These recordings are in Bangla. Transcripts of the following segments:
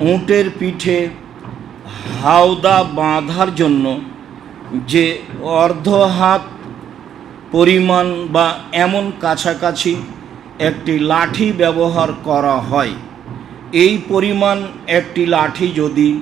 উটের পিঠে হাওদা বাঁধার জন্য যে অর্ধ হাত পরিমাণ বা এমন কাছাকাছি একটি লাঠি ব্যবহার করা হয়, এই পরিমাণ একটি লাঠি যদি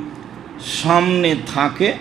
সামনে থাকে,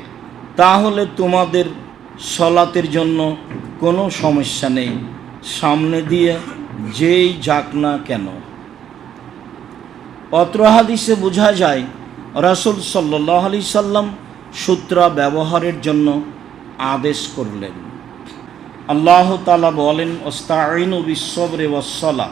তাহলে তোমাদের সলাতের জন্য কোনো সমস্যা নেই। সামনে দিয়ে যেই যাক না কেন। অত্র হাদিসে বোঝা যায়, রাসুল সাল্লাহ আলি সাল্লাম সূত্রা ব্যবহারের জন্য আদেশ করলেন। আল্লাহ তালা বলেন ওস্তাইন বিশ্বরে ওসলা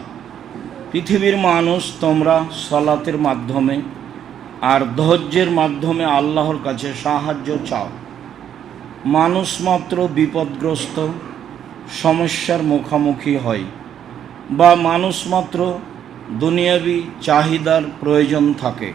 পৃথিবীর মানুষ তোমরা সলাতের মাধ্যমে আর ধৈর্যের মাধ্যমে আল্লাহর কাছে সাহায্য চাও। মানুষ মাত্র বিপদগ্রস্ত, সমস্যার মুখোমুখি হয় বা মানুষ মাত্র দুনিয়াবি চাহিদার প্রয়োজন থাকে।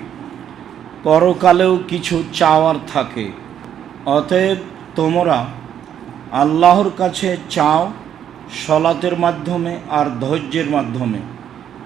পরকালেও কিছু চাওয়ার থাকে। অতএব তোমরা আল্লাহর কাছে চাও সলাতের মাধ্যমে আর ধৈর্যের মাধ্যমে।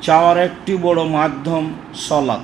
চাওয়ার একটি বড় মাধ্যম সলাৎ।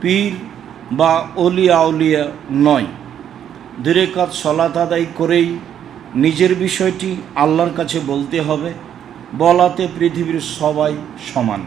পীর বা অলিয়া আউলিয়া নয়। দুরেকাত সলাত আদায় করেই নিজের বিষয়টি আল্লাহর কাছে বলতে হবে। বলাতে পৃথিবীর সবাই সমান।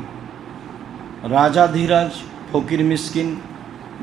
রাজা ধীরাজ, ফকির মিসকিন,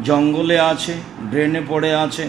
জঙ্গলে আছে, ড্রেনে পড়ে আছে,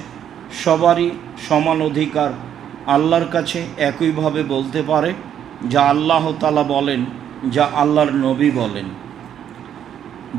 সবারই সমান অধিকার। আল্লাহর কাছে একইভাবে বলতে পারে, যা আল্লাহ তালা বলেন, যা আল্লাহর নবী বলেন।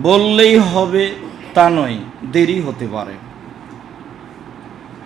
বললেই হবে তা নয়, দেরি হতে পারে।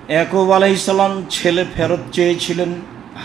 একব আলাইসাল্লাম ছেলে ফেরত চেয়েছিলেন,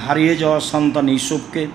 হারিয়ে যাওয়া সন্তান ইসুফকে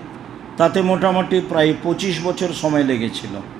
তাতে মোটামুটি প্রায় পঁচিশ বছর সময় লেগেছিল।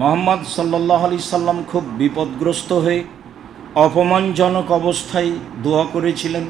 মোহাম্মদ সাল্লাহ আলি সাল্লাম খুব বিপদগ্রস্ত হয়ে অপমানজনক অবস্থায় দোয়া করেছিলেন।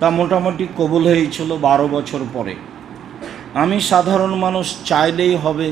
তা মোটামুটি কবুল হয়েছিল বারো বছর পরে। আমি সাধারণ মানুষ চাইলেই হবে,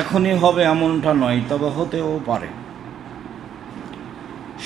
এখনই হবে এমনটা নয়, তবে হতেও পারে।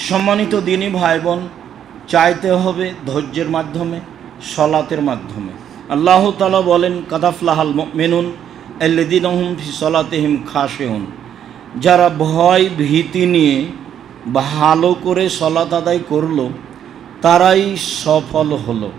সম্মানিত দিনী ভাই বোন চাইতে হবে ধৈর্যের মাধ্যমে, সলাতের মাধ্যমে। আল্লাহ তালা বলেন, কাদাফলাহাল মেনুন এল্লেদিন ফি সলাতেহিম খাসেউন যারা ভয়, ভীতি নিয়ে ভালো করে সলাত আদায় করল, তারাই সফল হলো।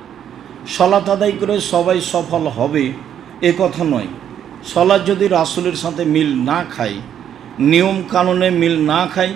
সলাত আদায় করে সবাই সফল হবে এ কথা নয়। সলাৎ যদি রাসুলের সাথে মিল না খায়, নিয়ম কানুনে মিল না খায়,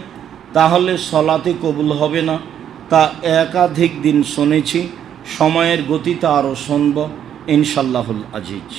তাহলে সলাতে কবুল হবে না। তা একাধিক দিন শুনেছি, সময়ের গতিতে আরও শুনব, ইনশাল্লাহুল আজিজ।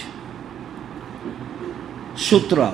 সূত্রা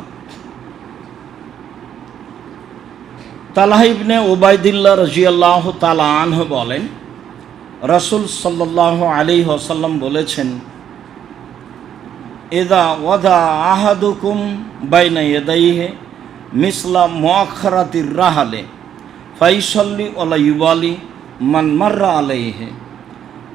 তালাহ ইবনে ওবায়দুল্লাহ রাজিয়াল্লাহ তালা আনহ বলেন, রসুল সাল্লাহ আলী ওসাল্লাম বলেছেন এদা ওয়াদা আহাদুকুম বাইনা এদাইহে মিসলা মোয়াখারাতির রাহালে, ফাইসল্লি ওলা ইউবালি মানমাররা আলাইহে।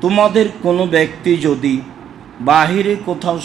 তোমাদের কোনো ব্যক্তি যদি বাহিরে কোথাও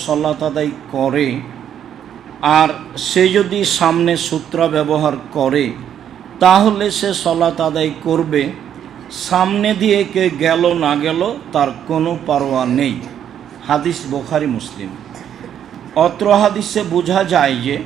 আদায় করে, আর সে যদি সামনে সূত্র ব্যবহার করে তাহলে সে সলাত আদায় করবে। সামনে দিয়ে কে গেল না গেল, তার কোনো পারোয়া নেই। হাদিস বোখারি, মুসলিম। অত্র হাদিসে বোঝা যায় যে,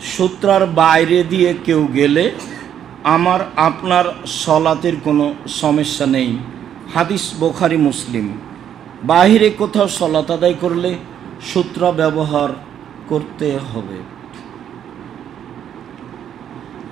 সূত্রার বাইরে দিয়ে কেউ গেলে আমার, আপনার সলাতের কোনো সমস্যা নেই। হাদিস বোখারি, মুসলিম। বাহিরে কোথাও সলাত আদায় করলে সূত্র ব্যবহার করতে হবে।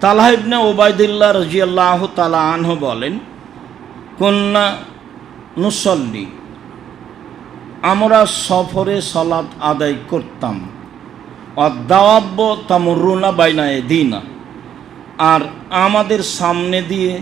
তালাহ ইবনে ওবায়দুল্লাহ রাজিয়াল্লাহ তালা আনহ বলেন কন্যা নুসল্লি, আমরা সফরে সলাৎ আদায় করতাম। অদাওয়াব্য তামরুনা বাইনায় দিনা আর আমাদের সামনে দিয়ে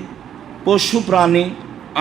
পশু প্রাণী,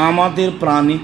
আমাদের প্রাণী,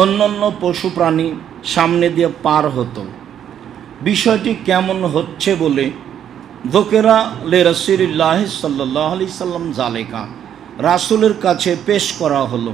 অন্যান্য পশু প্রাণী সামনে দিয়ে পার হতো। বিষয়টি কেমন হচ্ছে বলে দোকেরা লে রসিল্লাহ সাল্লাহ আলি সাল্লাম জালেকা। রাসুলের কাছে পেশ করা হলো,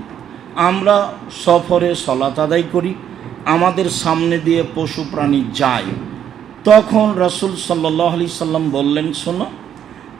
আমরা সফরে সলাত আদায় করি, আমাদের সামনে দিয়ে পশু প্রাণী যায়। তখন রাসুল সাল্লাহ আলি সাল্লাম বললেন, শোনো,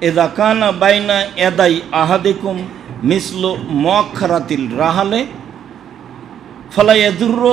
এদা কানা বাইনা এদাই আহাদেকুম মিসলো মখারাতিল রাহালে ফলাই এদুর্র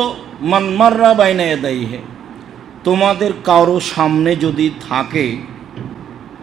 মানমাররা বাইনা এদাই হে তোমাদের কারও সামনে যদি থাকে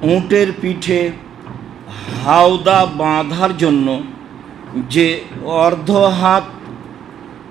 উটের পিঠে হাওদা বাঁধার জন্য যে অর্ধ হাত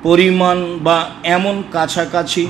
পরিমাণ বা এমন কাছাকাছি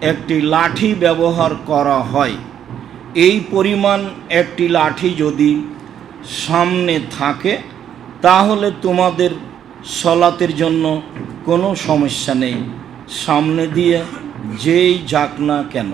একটি লাঠি ব্যবহার করা হয়, এই পরিমাণ একটি লাঠি যদি সামনে থাকে, তাহলে তোমাদের সলাতের জন্য কোনো সমস্যা নেই। সামনে দিয়ে যেই যাক না কেন।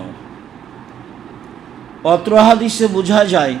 অত্র হাদিসে বোঝা যায়,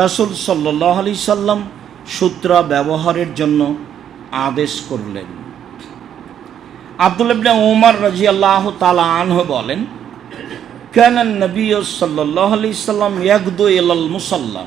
রাসুল সাল্লাহ আলি সাল্লাম সূত্রা ব্যবহারের জন্য আদেশ করলেন। আব্দুল ইবনে ওমর রাজি আল্লাহ তালা আনহ বলেন, কেন নবী সাল্লাহ আলি সাল্লাম ইয়াকদু এলাল মুসাল্লাহ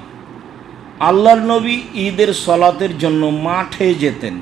আল্লাহর নবী ঈদের সলাতের জন্য মাঠে যেতেন।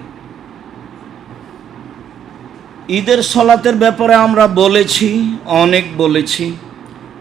ঈদের সলাতের ব্যাপারে আমরা বলেছি, অনেক বলেছি।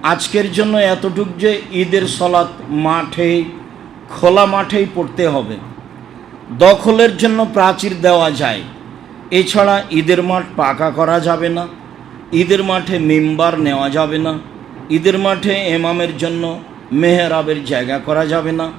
আজকের জন্য এতটুক যে ঈদের সলাত মাঠে খোলা মাঠেই পড়তে হবে। দখলের জন্য প্রাচীর দেওয়া যায়। এছাড়া ঈদের মাঠ পাকা করা যাবে না। ঈদের মাঠে মেম্বার নেওয়া যাবে না। ঈদের মাঠে এমামের জন্য মেহরাবের জায়গা করা যাবে না।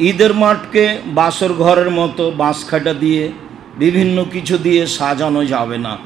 ঈদের মাঠকে বাসর ঘরের মতো বাঁশখাটা দিয়ে, বিভিন্ন কিছু দিয়ে সাজানো যাবে না।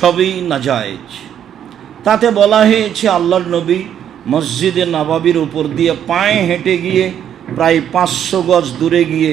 সবই নাজায়েজ। তাতে বলা হয়েছে, আল্লাহর নবী মসজিদে নবাবির উপর দিয়ে পায়ে হেঁটে গিয়ে প্রায় পাঁচশো গজ দূরে গিয়ে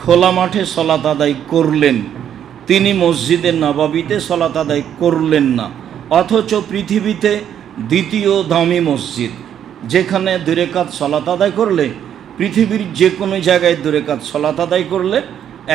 খোলা মাঠে সলাত আদায় করলেন। তিনি মসজিদে নবাবিতে সলাত আদায় করলেন না, অথচ পৃথিবীতে দ্বিতীয় দামি মসজিদ, যেখানে দুরেকাত সলাত আদায় করলে, পৃথিবীর যে কোনো জায়গায় দুরেকাত সলাত আদায় করলে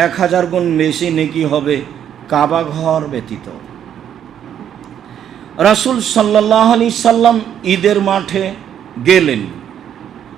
এক হাজার গুণ বেশি নেকি হবে কাবা ঘর ব্যতীত। রাসুল সাল্লাহ আলি সাল্লাম ঈদের মাঠে গেলেন।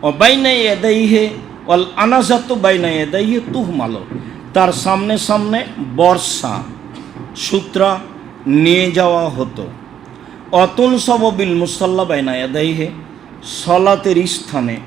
ও বাইনাই এদাইহে অল আনাজাত বাইনাই এদাইহে তুহমাল। তার সামনে সামনে বর্ষা সূত্রা নিয়ে যাওয়া হতো। অতুল সববিল মুসাল্লা বাইনা এদাইহে সলাতের স্থানে,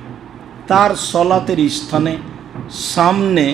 তার সলাতের স্থানে সামনে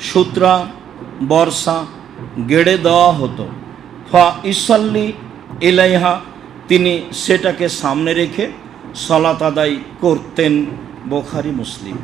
সূত্রা, বর্ষা গেড়ে দেওয়া হতো। ফা ইসল্লি ইলাইহা, তিনি সেটাকে সামনে রেখে সলাত আদায় করতেন বোখারি মুসলিম।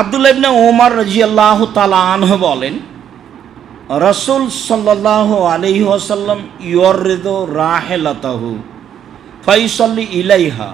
আব্দুল ইবনে ওমর রাজিয়াল্লাহ তালা আনহ বলেন, রসুল সাল্লাহ আলহি আসাল্লাম ইয়রেদ রাহেলাতাহু, ফাইসল্লি ইলাইহা।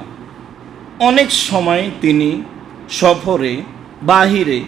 অনেক সময় তিনি সফরে বাহিরে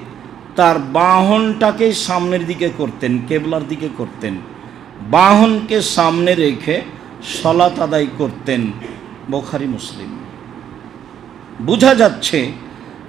তার বাহনটাকে সামনের দিকে করতেন, কেবলার দিকে করতেন। বাহনকে সামনে রেখে সলাত আদায় করতেন বোখারি মুসলিম। বোঝা যাচ্ছে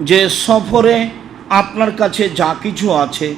যে সফরে আপনার কাছে যা কিছু আছে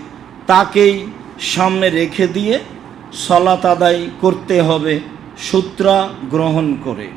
তাকেই সামনে রেখে দিয়ে সলাত আদায় করতে হবে সূত্রা গ্রহণ করে।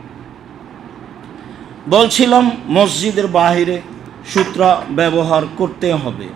বলছিলাম মসজিদের বাহিরে সূত্রা ব্যবহার করতে হবে।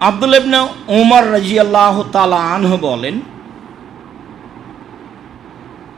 আব্দুল ইবনে উমর রাজিয়াল্লাহ তালা আনহ বলেন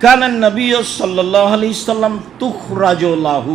কান নবী সাল্লাহ আলি সাল্লাম তুখরাজলাহু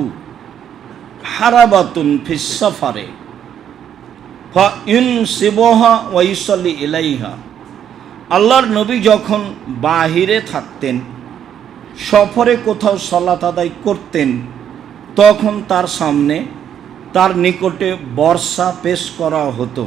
হারাবাতুন ফিসফারে ইন সিবহা ওয়াইসলি ইলাইহা। আল্লাহর নবী যখন বাহিরে থাকতেন, সফরে কোথাও সলাত আদায় করতেন, তখন তার সামনে তার নিকটে বর্ষা পেশ করা হতো।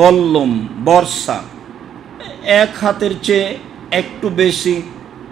বল্লম বর্ষা, এক হাতের চেয়ে একটু বেশি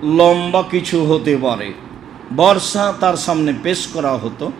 লম্বা কিছু হতে পারে। বর্ষা তার সামনে পেশ করা হতো।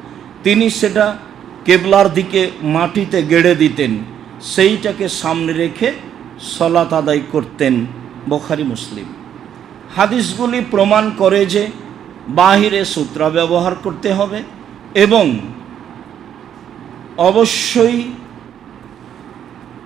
তিনি সেটা কেবলার দিকে মাটিতে গেড়ে দিতেন। সেইটাকে সামনে রেখে সলাত আদায় করতেন বোখারি মুসলিম। হাদিসগুলি প্রমাণ করে যে বাহিরে সূত্রা ব্যবহার করতে হবে এবং অবশ্যই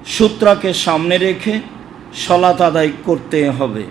সূত্রাকে সামনে রেখে সলাত আদায় করতে হবে।